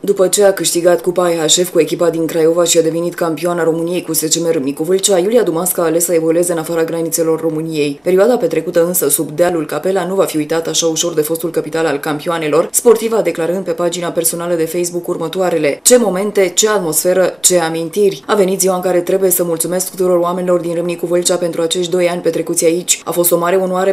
După ce a câștigat Cupa EHF cu echipa din Craiova și a devenit campioana României cu SCM Râmnicu Vâlcea, Iulia Dumasca a ales să evolueze în afara granițelor României. Perioada petrecută însă sub dealul Capela nu va fi uitată așa ușor de fostul capital al campioanelor, sportiva declarând pe pagina personală de Facebook următoarele. Ce momente, ce atmosferă, ce amintiri! A venit ziua în care trebuie să mulțumesc tuturor oamenilor din Râmnicu Vâlcea pentru acești doi ani petrecuți aici. A fost o mare onoare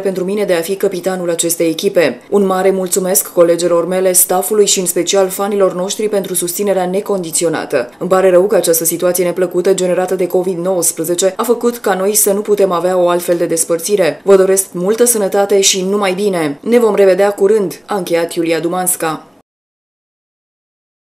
pentru mine de a fi capitanul acestei echipe. Un mare mulțumesc colegilor mele, staffului și în special fanilor noștri noștri pentru susținerea necondiționată. Îmi pare rău că această situație neplăcută generată de COVID-19 a făcut ca noi să nu putem avea o altfel de despărțire. Vă doresc multă sănătate și numai bine! Ne vom revedea curând, a încheiat Iulia Dumanska.